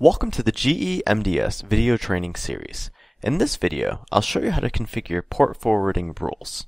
Welcome to the GE MDS video training series. In this video, I'll show you how to configure port forwarding rules.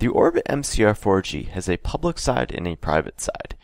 The Orbit MCR4G has a public side and a private side.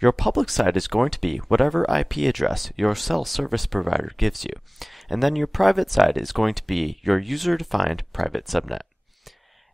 Your public side is going to be whatever IP address your cell service provider gives you, and then your private side is going to be your user-defined private subnet.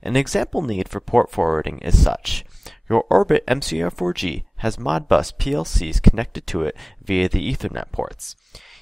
An example need for port forwarding is such. Your Orbit MCR4G has Modbus PLCs connected to it via the Ethernet ports.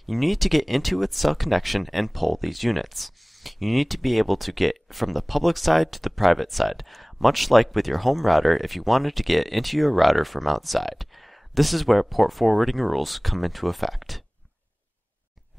You need to get into its cell connection and pull these units. You need to be able to get from the public side to the private side, much like with your home router if you wanted to get into your router from outside. This is where port forwarding rules come into effect.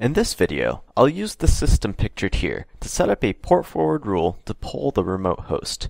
In this video, I'll use the system pictured here to set up a port forward rule to pull the remote host.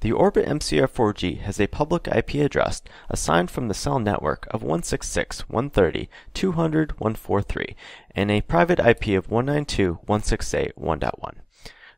The Orbit MCR4G has a public IP address assigned from the cell network of 166.130.200.143 and a private IP of 192.168.1.1.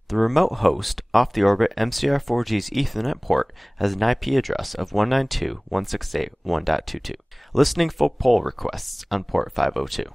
The remote host off the Orbit MCR4G's Ethernet port has an IP address of 192.168.1.22. Listening for pull requests on port 502.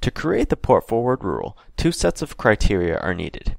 To create the port forward rule, two sets of criteria are needed.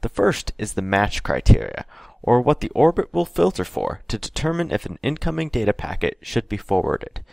The first is the match criteria, or what the orbit will filter for to determine if an incoming data packet should be forwarded.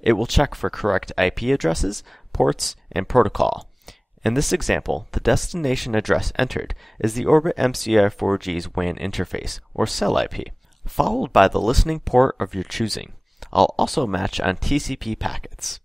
It will check for correct IP addresses, ports, and protocol. In this example, the destination address entered is the Orbit MCR4G's WAN interface, or cell IP, followed by the listening port of your choosing. I'll also match on TCP packets.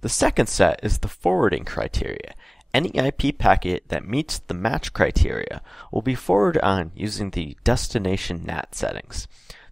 The second set is the forwarding criteria, any IP packet that meets the match criteria will be forwarded on using the destination NAT settings.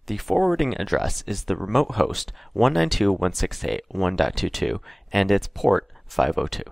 The forwarding address is the remote host 192.168.1.22 and its port 502.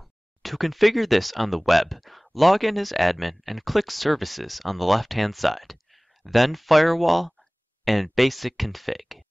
To configure this on the web, log in as admin and click Services on the left-hand side, then Firewall and Basic Config.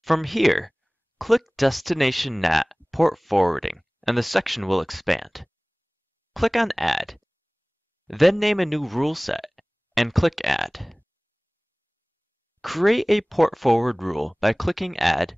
From here, click Destination NAT Port Forwarding and the section will expand. Click on Add. Then name a new rule set and click Add. Create a port forward rule by clicking Add,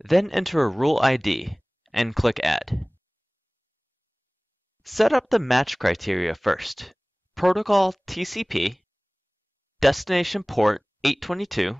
then enter a rule ID and click Add. Set up the match criteria first. Protocol TCP, destination port 822,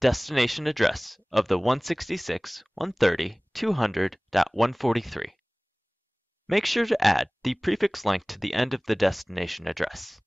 destination address of the 166.130.200.143. Make sure to add the prefix length to the end of the destination address.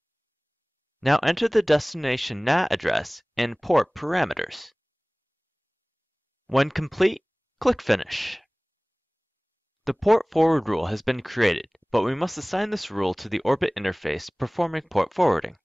Now enter the destination NAT address and port parameters. When complete, click Finish. The port forward rule has been created, but we must assign this rule to the Orbit interface performing port forwarding.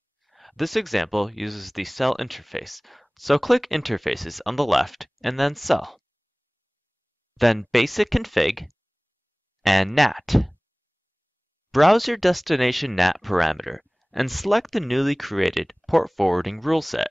This example uses the cell interface, so click Interfaces on the left and then Cell. Then Basic Config and NAT. Browse your destination NAT parameter and select the newly created port forwarding rule set.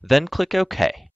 Then click OK.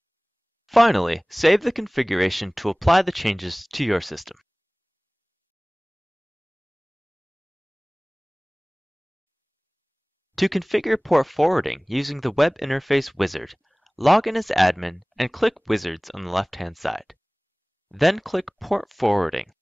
Finally, save the configuration to apply the changes to your system. To configure port forwarding using the Web Interface Wizard, log in as admin and click Wizards on the left-hand side. Then click Port Forwarding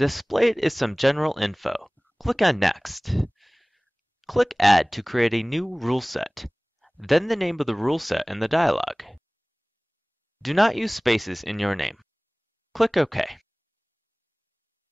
Displayed is some general info. Click on Next. Click Add to create a new rule set, then the name of the rule set in the dialog. Do not use spaces in your name. Click OK.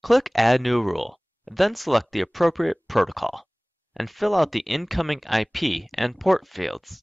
Click Add New Rule, then select the appropriate protocol, and fill out the incoming IP and port fields.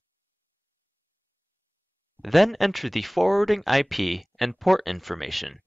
Then enter the forwarding IP and port information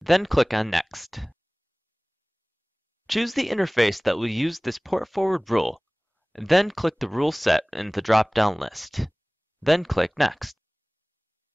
then click on Next. Choose the interface that will use this port forward rule, then click the rule set in the drop-down list. Then click Next.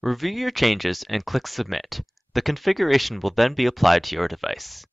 Review your changes and click Submit. The configuration will then be applied to your device.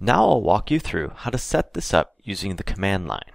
Now I'll walk you through how to set this up using the command line.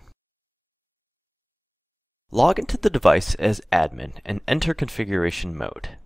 Log into the device as admin and enter configuration mode.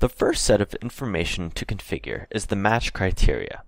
The first set of information to configure is the match criteria.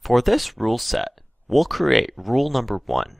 For this rule set, we'll create rule number one.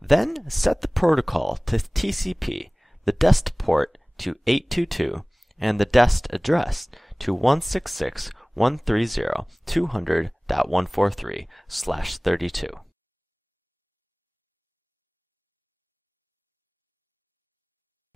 Then set the protocol to TCP, the dest port to 822, and the dest address to 166.130.200.143 slash 32.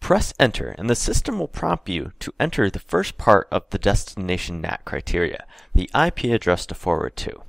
Press enter and the system will prompt you to enter the first part of the destination NAT criteria, the IP address to forward to.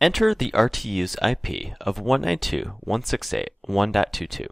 Enter the RTU's IP of 192.168.1.22.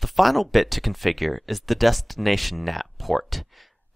The final bit to configure is the destination NAT port.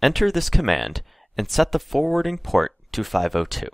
Enter this command and set the forwarding port to 502.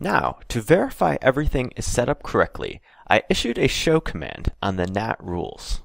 Now, to verify everything is set up correctly, I issued a show command on the NAT rules.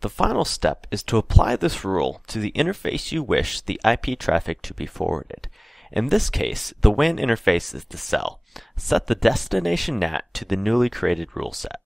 The final step is to apply this rule to the interface you wish the IP traffic to be forwarded. In this case, the WAN interface is the cell. Set the destination NAT to the newly created rule set.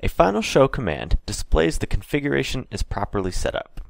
A final show command displays the configuration is properly set up.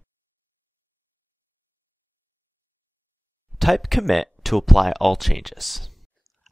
Type commit to apply all changes.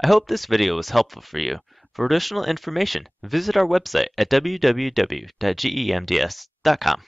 I hope this video was helpful for you. For additional information, visit our website at www.gemds.com.